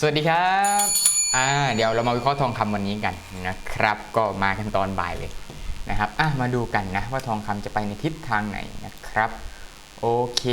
สวัสดีครับอ่าเดี๋ยวเรามาวิเคราะห์ทองคำวันนี้กันนะครับ ก็มากันตอนบ่ายเลยนะครับอะมาดูกันนะว่าทองคำจะไปในทิศทางไหนนะครับ โอเค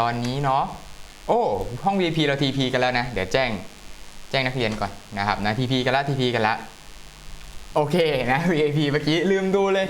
ตอนนี้เนาะโอ้ห้อง VIP เรา TP กันแล้วนะ เดี๋ยวแจ้งแจ้งนักเรียนก่อนนะครับนะ TP กันล้ว TP กันล้วโอเคนะ VIP เมื่อกี้ลืมดูเลย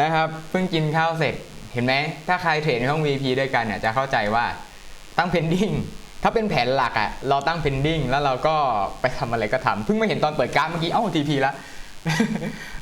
นะครับเพิ่งกินข้าวเสร็จเห็นไหมถ้าใครเทรดในห้อง VIP ด้วยกันเนี่ยจะเข้าใจว่าตั้ง pending ถ้าเป็นแผนหลักอะเราตั้ง pending แล้วเราก็ไปทำอะไรก็ทำเพิ่งมาเห็นตอนเปิดกราฟเมื่อกี้เอ้า TP แล้ว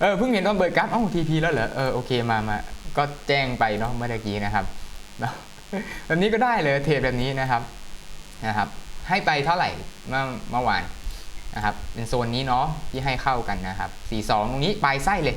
เออเพิ่งเห็นตอนเปิดกราฟเอ้า TP แล้วเหรอเออโอเคมามาก็แจ้งไปเนาะเมื่อกี้นะครับเนาะแบบนี้ก็ได้เลยเทรดแบบนี้นะครับนะครับ ให้ไปเท่าไหร่เมื่อเมื่อวานนะครับเป็นโซนนี้เนาะที่ให้เข้ากันนะครับ 42 ตรงนี้ปลายไส้เลย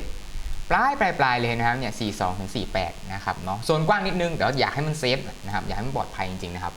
ปลายปลายปลายเลยนะครับเนี่ย 42 ถึง 48 นะครับเนาะโซนกว้างนิดนึงเดี๋ยวอยากให้มันเซฟนะครับ อยากให้มันปลอดภัยจริงๆนะครับ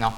เนาะ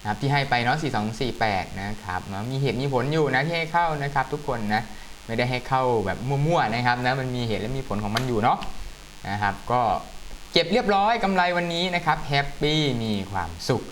นะครับที่ให้ไปเนาะ42 48นะครับเนมีเหตุมีผลอยู่นะที่ให้เข้านะครับ ทุกคนนะไม่ได้ให้เข้าแบบมั่วๆนะครับนะมันมีเหตุและมีผลของมันอยู่เนาะนะครับ ก็เก็บเรียบร้อยกำไรวันนี้นะครับแฮปปี้มีความสุข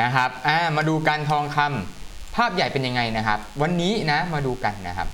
นะครับอ่ามาดูการทองคำภาพใหญ่เป็นยังไงนะครับ วันนี้นะมาดูกันนะครับ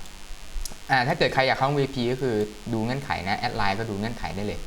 อ่าถ้าเกิดใครอยากเข้า VP ก็คือดูเงื่อนไขนะแอดไลน์ก็ดูเงื่อนไขได้เลย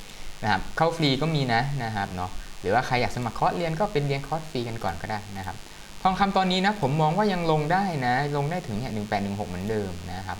นะครับเข้าฟรีก็มีนะนะครับเนาะ หรือว่าใครอยากสมัครคอร์สเรียนก็เป็นเรียนคอร์สฟรีกันก่อนก็ได้นะครับ ทองคำตอนนี้นะผมมองว่ายังลงได้นะ ลงได้ถึงเนี่ยหนึ่งแปดหนึ่งหกเหมือนเดิมนะครับ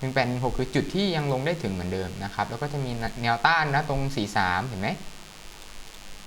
หนึ่งแปดหนึ่งหกคือจุดที่ยังลงได้ถึงเหมือนเดิมนะครับ แล้วก็จะมีแนวต้านนะตรงสี่สามเห็นไหม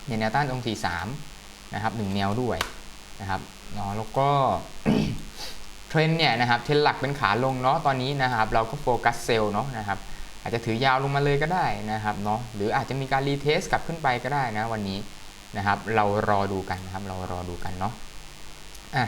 เนี่ยแนวต้านตรงสี่สามนะครับหนึ่งแนวด้วยนะครับเนาะแล้วก็เทรนเนี่ยนะครับเทรนหลักเป็นขาลงเนาะตอนนี้นะครับ เราก็โฟกัสเซลล์เนาะนะครับ อาจจะถือยาวลงมาเลยก็ได้นะครับเนาะหรืออาจจะมีการรีเทสกลับขึ้นไปก็ได้นะวันนี้นะครับ เรารอดูกันนะครับ เรารอดูกันเนาะอะ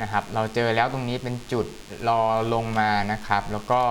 นะครับ เราเจอแล้วตรงนี้เป็นจุดรอลงมานะครับ แล้วก็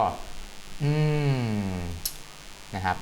อืมนะครับ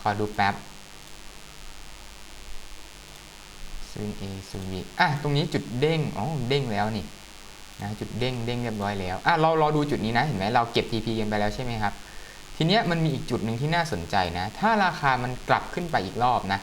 ขอดูแป๊บซูน A ซูน B อะตรงนี้จุดเด้งอ๋อเด้งแล้วนี่นะจุดเด้งเด้งเรียบร้อยแล้วอะเราเราดูจุดนี้นะเห็นไหมเราเก็บ TP กันไปแล้วใช่ไหมครับ ทีเนี้ยมันมีอีกจุดหนึ่งที่น่าสนใจนะ ถ้าราคามันกลับขึ้นไปอีกรอบนะ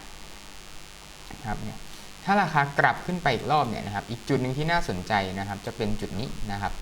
ครับเนี่ยถ้าราคากลับขึ้นไปอีกรอบเนี่ยนะครับ อีกจุดหนึ่งที่น่าสนใจนะครับ จะเป็นจุดนี้นะครับ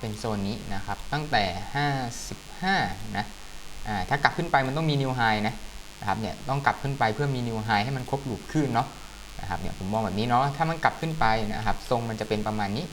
เป็นโซนนี้นะครับ ตั้งแต่ 55 นะอ่าถ้ากลับขึ้นไปมันต้องมีนิวไฮนะนะครับเนี่ยต้องกลับขึ้นไปเพื่อมีนิวไฮให้มันครบลูปขึ้นเนาะนะครับเนี่ยผมมองแบบนี้เนาะถ้ามันกลับขึ้นไปนะครับ ทรงมันจะเป็นประมาณนี้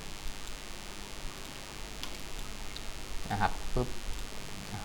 นะครับ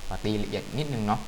ขอตีละเอียดนิดนึงเนาะ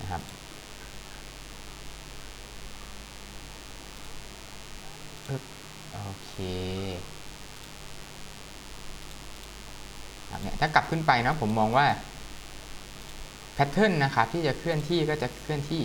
นะครับโอเคครับเนี่ยถ้ากลับขึ้นไปนะผมมองว่าแพทเทิร์นนะครับที่จะเคลื่อนที่ก็จะเคลื่อนที่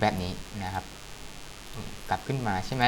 แบบนี้นะครับ กลับขึ้นมาใช่ไหม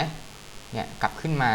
เนี่ยกลับขึ้นมา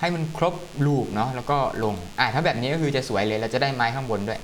ให้มันครบลูปเนาะแล้วก็ลงอ่าถ้าแบบนี้ก็คือจะสวยเลยเราจะได้ไม้ข้างบนด้วย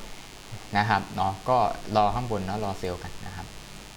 นะครับเนาะก็รอข้างบนเนาะรอเซลล์กันนะครับ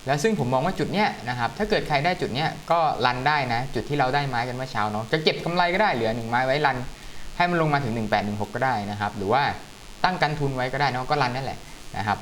แล้วซึ่งผมมองว่าจุดเนี้ยนะครับ ถ้าเกิดใครได้จุดเนี้ยก็รันได้นะ จุดที่เราได้ไม้กันเมื่อเช้าเนาะจะเก็บกำไรก็ได้เหลือหนึ่งไม้ไว้รัน ให้มันลงมาถึง 1816 ก็ได้นะครับ หรือว่าตั้งกันทุนไว้ก็ได้เนาะก็รันนั่นแหละนะครับ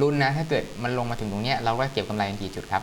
รุ่นนะถ้าเกิดมันลงมาถึงตรงเนี้ยเราก็เก็บกำไรกันกี่จุดครับ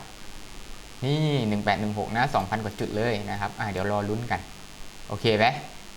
นี่1816นะ2,000 กว่าจุดเลยนะครับอ่าเดี๋ยวรอลุ้นกันโอเคไหม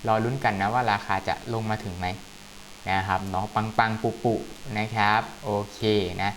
รอลุ้นกันนะว่าราคาจะลงมาถึงไหม นะครับเนาะปังปังปุปุนะครับโอเคนะ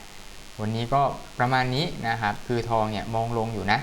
วันนี้ก็ประมาณนี้นะครับคือทองเนี่ยมองลงอยู่นะ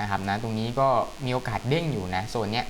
นะครับนะตรงนี้ก็มีโอกาสเด้งอยู่นะโซนเนี้ย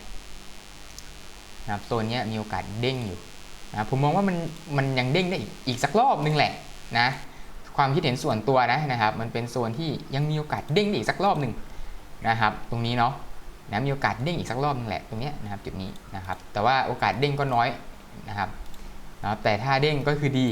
นะครับโซนเนี้ยมีโอกาสเด้งอยู่นะผมมองว่ามันมันยังเด้งได้อีกสักรอบนึงแหละนะความคิดเห็นส่วนตัวนะนะครับ มันเป็นโซนที่ยังมีโอกาสเด้งได้อีกสักรอบหนึ่งนะครับ ตรงนี้เนาะนะมีโอกาสเด้งอีกสักรอบนึงแหละตรงเนี้ยนะครับจุดนี้นะครับ แต่ว่าโอกาสเด้งก็น้อยนะครับ นะแต่ถ้าเด้งก็คือดี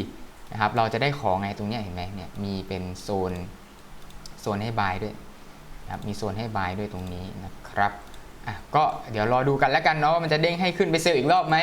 นะครับเราจะได้ของไงตรงนี้เห็นไหมเนี่ยมีเป็นโซนโซนให้บายด้วยนะครับมีโซนให้บายด้วยตรงนี้นะครับอะก็เดี๋ยวรอดูกันแล้วกันเนาะว่ามันจะเด้งให้ขึ้นไปเซลล์อีกรอบไหม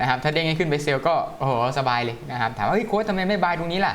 นะครับถ้าเด้งให้ขึ้นไปเซลล์ก็โอ้โหสบายเลยนะครับถามว่าเฮ้ยโค้ชทำไมไม่บายตรงนี้ล่ะ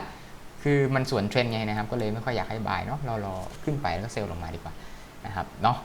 คือมันสวนเทรนไงนะครับ ก็เลยไม่ค่อยอยากให้บายเนาะเรารอขึ้นไปแล้วก็เซลล์ลงมาดีกว่านะครับเนาะ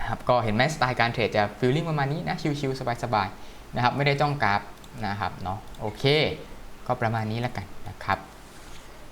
นะครับก็เห็นไหมสไตล์การเทรดจะฟีลลิ่งประมาณนี้นะชิลๆสบายๆนะครับไม่ได้จ้องกราฟ นะครับเนาะโอเค ก็ประมาณนี้แล้วกันนะครับ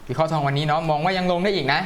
วิเคราะห์ทองวันนี้เนาะมองว่ายังลงได้อีกนะ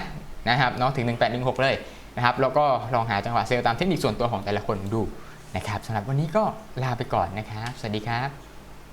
นะครับเนาะถึง 1816 เลยนะครับแล้วก็ลองหาจังหวะเซลล์ตามเทคนิคส่วนตัวของแต่ละคนดูนะครับสำหรับวันนี้ก็ลาไปก่อนนะครับ สวัสดีครับ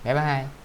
บ๊ายบาย